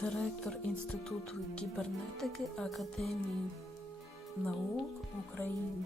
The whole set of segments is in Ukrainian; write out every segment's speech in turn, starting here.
директор Інституту кібернетики Академії наук України,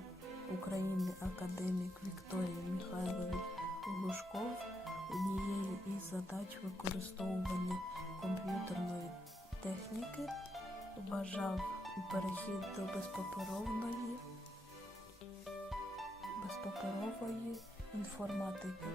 України академік Вікторія Михайлович Глушков однією із задач використовування комп'ютерної техніки вважав перехід до безпаперовної безпаперової інформатики.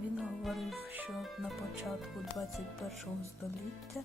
Він говорив, що на початку 21 століття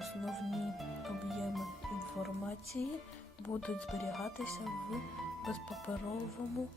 основні об'єми інформації будуть зберігатися в безпаперовому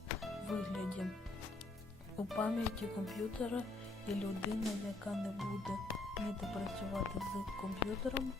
вигляді. У пам'яті комп'ютера і людина, яка не буде вміти працювати з комп'ютером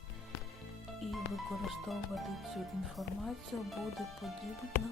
і використовувати цю інформацію, буде подібна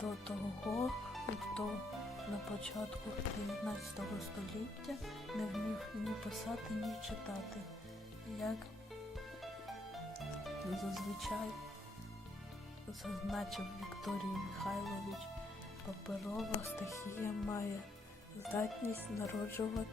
до того, хто на початку 19 століття не вмів писати, ні читати. Як зазвичай зазначив Вікторій Михайлович, паперова стихія має здатність народжувати,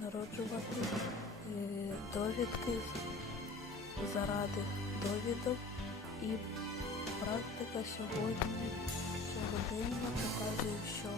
народжувати е, довідки заради довідок і практика сьогодні сьогодення показує, що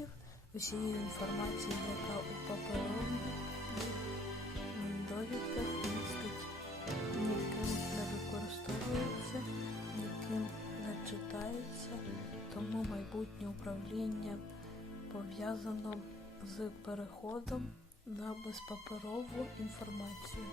90% усієї інформації, яка у паперових довідках містить, ніким не використовується, ніким не читається, тому майбутнє управління пов'язано з переходом на безпаперову інформацію.